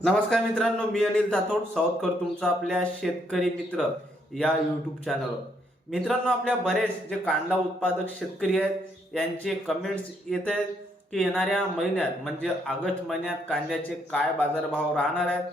नमस्कार मित्रांनो मी अनिल राठोड साऊथकर तुमचा आपल्या शेतकरी मित्र या यूट्यूब चॅनलवर मित्रांनो आपल्या बरेच जे कांदा उत्पादक शेतकरी आहेत यांचे कमेंट्स येत आहेत की येणाऱ्या महिन्यात म्हणजे ऑगस्ट महिन्यात कांद्याचे काय बाजारभाव राहणार आहेत?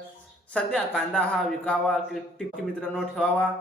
सध्या कांदा हा विकावा की टिक्की मित्रांनो ठेवावा?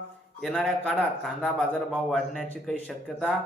येणाऱ्या काळात कांदा बाजारभाव वाढण्याची काही शक्यता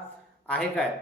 आहे काय?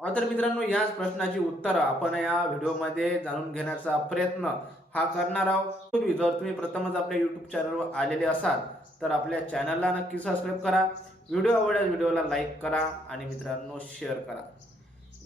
तर मित्रांनो याच प्रश्नाची उत्तरं आपण या व्हिडिओमध्ये जाणून घेण्याचा प्रयत्न हा करणार आहोत. पूर्वी जर तुम्ही प्रथमच आपल्या युट्यूब चॅनलवर आलेले असाल तर आपल्या चॅनलला नक्की सबस्क्राईब करा. व्हिडिओ आवडल्यास व्हिडिओला लाईक करा आणि मित्रांनो शेअर करा.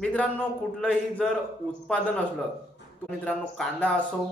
मित्रांनो कुठलंही जर उत्पादन असलं तो मित्रांनो कांदा असो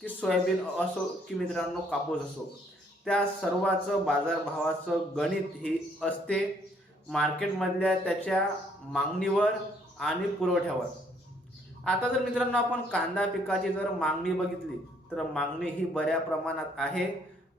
की सोयाबीन असो की मित्रांनो कापूस असो त्या सर्वाचं बाजारभावाचं गणित हे असते. मार्केटमधल्या त्याच्या मागणीवर आणि पुरवठ्यावर. आता जर मित्रांनो आपण कांदा पिकाची जर मागणी बघितली तर मागणी ही बऱ्या प्रमाणात आहे.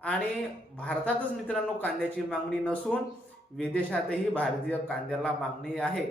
आणि भारतातच मित्रांनो कांद्याची मागणी नसून विदेशातही भारतीय कांद्याला मागणी आहे.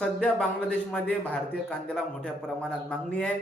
सध्या बांगलादेशमध्ये भारतीय कांद्याला मोठ्या प्रमाणात मागणी आहे.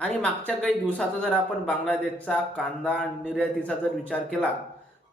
आणि मागच्या काही दिवसाचा जर आपण बांगलादेशचा कांदा निर्यातीचा जर विचार केला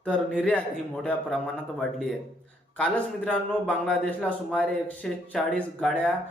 तर निर्यात ही मोठ्या प्रमाणात वाढली आहे. कालच मित्रांनो बांगलादेशला सुमारे एकशे चाळीस गाड्या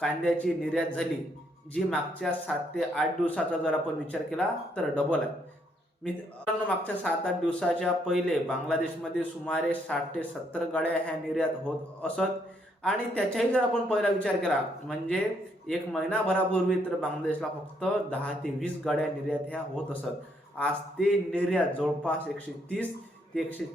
कांद्याची निर्यात झाली जी मागच्या सात ते आठ दिवसाचा जर आपण विचार केला तर डबल आहे. मित्रांनो मागच्या सात आठ दिवसाच्या पहिले बांगलादेशमध्ये सुमारे साठ ते सत्तर गाड्या ह्या निर्यात होत असत. आणि त्याच्याही जर आपण पहिला विचार केला म्हणजे एक महिनाभरापूर्वी तर बांगलादेशला फक्त दहा ते वीस गाड्या निर्यात ह्या होत असत. आज ते निर्यात जवळपास एकशे तीस ते एकशे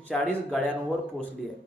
चाळीस गाड्यांवर पोहोचली आहे.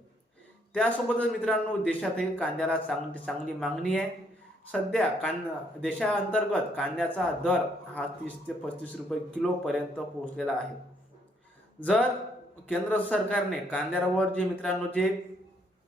त्यासोबतच मित्रांनो देशातही कांद्याला चांगली चांगली मागणी आहे. सध्या कांदा देशांतर्गत कांद्याचा दर हा तीस ते पस्तीस रुपये किलोपर्यंत पोहोचलेला आहे. जर केंद्र सरकारने कांद्यावर जे मित्रांनो जे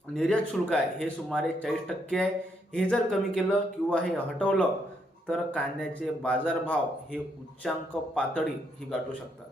निर्यात शुल्क आहे हे सुमारे चाळीस टक्के आहे हे जर कमी केलं किंवा हे हटवलं तर कांद्याचे बाजारभाव हे उच्चांक पातळी ही गाठू शकतात.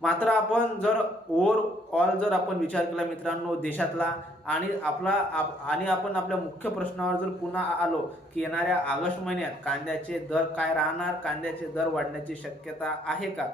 मात्र आपण जर ओव्हरऑल जर आपण विचार केला मित्रांनो देशातला आणि आपला आप- आणि आपण आपल्या मुख्य प्रश्नावर जर पुन्हा आलो की येणाऱ्या ऑगस्ट महिन्यात कांद्याचे दर काय राहणार कांद्याचे दर वाढण्याची शक्यता आहे का?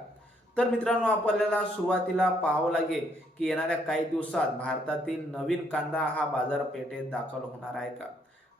तर मित्रांनो आपल्याला सुरुवातीला पाहावं लागेल की येणाऱ्या काही दिवसात भारतातील नवीन कांदा हा बाजारपेठेत दाखल होणार आहे का?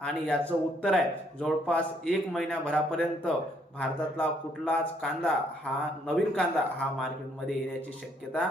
आणि याचं उत्तर आहे जवळपास एक महिन्याभरापर्यंत भारतातला कुठलाच कांदा हा नवीन कांदा हा मार्केटमध्ये येण्याची शक्यता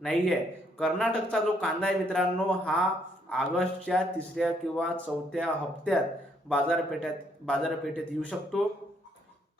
नाही आहे कर्नाटकचा जो कांदा आहे मित्रांनो हा ऑगस्टच्या तिसऱ्या किंवा चौथ्या हप्त्यात बाजारपेठेत बाजारपेठेत येऊ शकतो.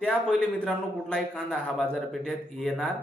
त्या पहिले मित्रांनो कुठलाही कांदा हा बाजारपेठेत येणार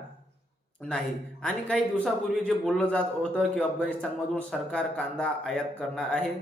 नाही. आणि काही दिवसापूर्वी जे बोललं जात होतं की अफगाणिस्तानमधून सरकार कांदा आयात करणार आहे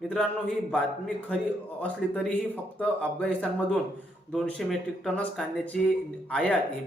मित्रांनो ही बातमी खरी असली तरीही फक्त अफगाणिस्तानमधून दोनशे मेट्रिक टनच कांद्याची आयात ही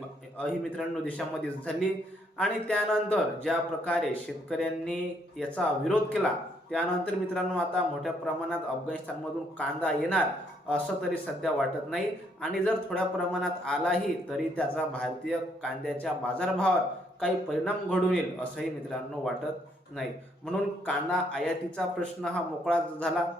ही मित्रांनो देशामध्ये झाली. आणि त्यानंतर ज्या प्रकारे शेतकऱ्यांनी याचा विरोध केला त्यानंतर मित्रांनो आता मोठ्या प्रमाणात अफगाणिस्तानमधून कांदा येणार असं तरी सध्या वाटत नाही. आणि जर थोड्या प्रमाणात आलाही तरी त्याचा भारतीय कांद्याच्या बाजारभावात काही परिणाम घडून येईल असंही मित्रांनो वाटत नाही म्हणून कांदा आयातीचा प्रश्न हा मोकळा झाला.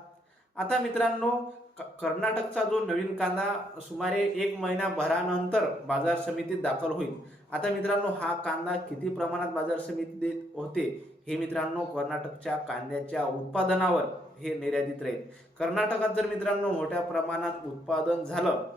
आता मित्रांनो क- कर्नाटकचा जो नवीन कांदा सुमारे एक महिनाभरानंतर बाजार समितीत दाखल होईल. आता मित्रांनो हा कांदा किती प्रमाणात बाजार समितीत होते हे मित्रांनो कर्नाटकच्या कांद्याच्या उत्पादनावर हे निर्यादित राहील. कर्नाटकात जर मित्रांनो मोठ्या प्रमाणात उत्पादन झालं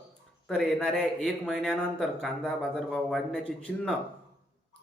तर येणाऱ्या एक महिन्यानंतर कांदा बाजारभाव वाढण्याचे चिन्ह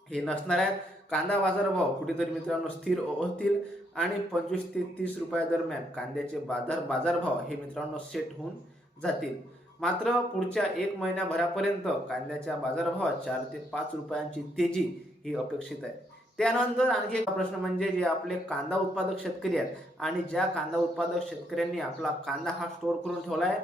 हे नसणार आहेत. कांदा बाजारभाव कुठेतरी मित्रांनो स्थिर होतील आणि पंचवीस ते तीस रुपया दरम्यान कांद्याचे बाजार बाजारभाव हे मित्रांनो सेट होऊन जातील. मात्र पुढच्या एक महिन्याभरापर्यंत कांद्याच्या बाजारभावात चार ते पाच रुपयांची तेजी ही अपेक्षित आहे. त्यानंतर आणखी एक प्रश्न म्हणजे जे आपले कांदा उत्पादक शेतकरी आहेत आणि ज्या कांदा उत्पादक शेतकऱ्यांनी आपला कांदा हा स्टोअर करून ठेवला आहे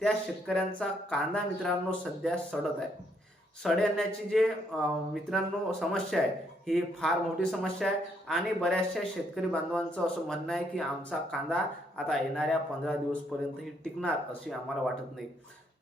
त्या शेतकऱ्यांचा कांदा मित्रांनो सध्या सडत आहे. सड्याण्याची जे मित्रांनो समस्या आहे ही फार मोठी समस्या आहे. आणि बऱ्याचशा शेतकरी बांधवांचं असं म्हणणं आहे की आमचा कांदा आता येणाऱ्या पंधरा दिवसपर्यंतही टिकणार अशी आम्हाला वाटत नाही.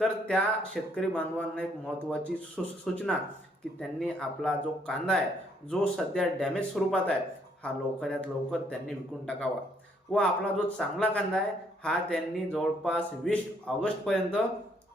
तर त्या शेतकरी बांधवांना एक महत्त्वाची सु सूचना की त्यांनी आपला जो कांदा आहे जो सध्या डॅमेज स्वरूपात आहे हा लवकरात लवकर त्यांनी विकून टाकावा. व आपला जो चांगला कांदा आहे हा त्यांनी जवळपास वीस ऑगस्टपर्यंत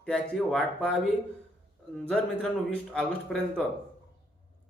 त्याची वाट पाहावी. जर मित्रांनो वीस ऑगस्टपर्यंत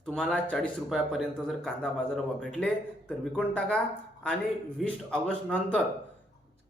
तुम्हाला चाळीस रुपयापर्यंत जर कांदा बाजारभाव भेटले तर विकून टाका. आणि वीस ऑगस्ट नंतर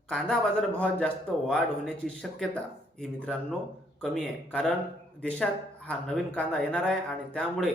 कांदा बाजारभावात जास्त वाढ होण्याची शक्यता ही मित्रांनो कमी आहे. कारण देशात हा नवीन कांदा येणार आहे आणि त्यामुळे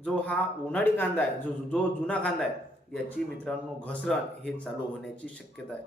जो हा उन्हाळी कांदा आहे जो जो जुना कांदा आहे याची मित्रांनो घसरण हे चालू होण्याची शक्यता आहे.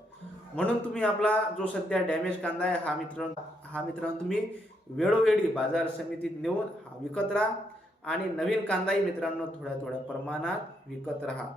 म्हणून तुम्ही आपला जो सध्या डॅमेज कांदा आहे हा मित्रांनो हा मित्रांनो तुम्ही वेळोवेळी बाजार समितीत नेऊन हा विकत राहा आणि नवीन कांदाही मित्रांनो थोड्या थोड्या प्रमाणात विकत राहा.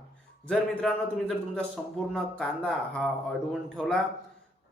जर मित्रांनो तुम्ही जर तुमचा संपूर्ण कांदा हा अडवून ठेवला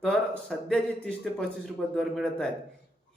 तर सध्या जे तीस ते पस्तीस रुपये दर मिळत आहेत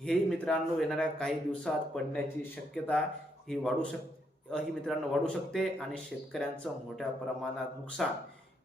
हे मित्रांनो येणाऱ्या काही दिवसात पडण्याची शक्यता ही वाढू शक ही मित्रांनो वाढू शकते आणि शेतकऱ्यांचं मोठ्या प्रमाणात नुकसान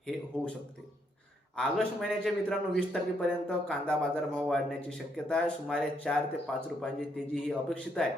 हे होऊ शकते. ऑगस्ट महिन्याच्या मित्रांनो वीस तारखेपर्यंत कांदा बाजारभाव वाढण्याची शक्यता आहे. सुमारे चार ते पाच रुपयांची तेजी ही अपेक्षित आहे.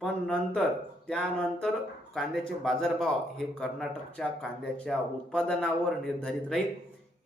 पण नंतर त्यानंतर कांद्याचे बाजारभाव हे कर्नाटकच्या कांद्याच्या उत्पादनावर निर्धारित राहील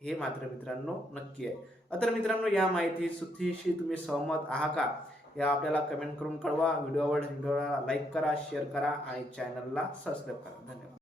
हे मात्र मित्रांनो नक्की आहे. तर मित्रांनो या माहिती सुथीशी तुम्ही सहमत आहात का? या आपल्याला कमेंट करून कळवा. व्हिडिओवर व्हिडिओला लाईक करा शेअर करा आणि चॅनलला सबस्क्राईब करा. धन्यवाद.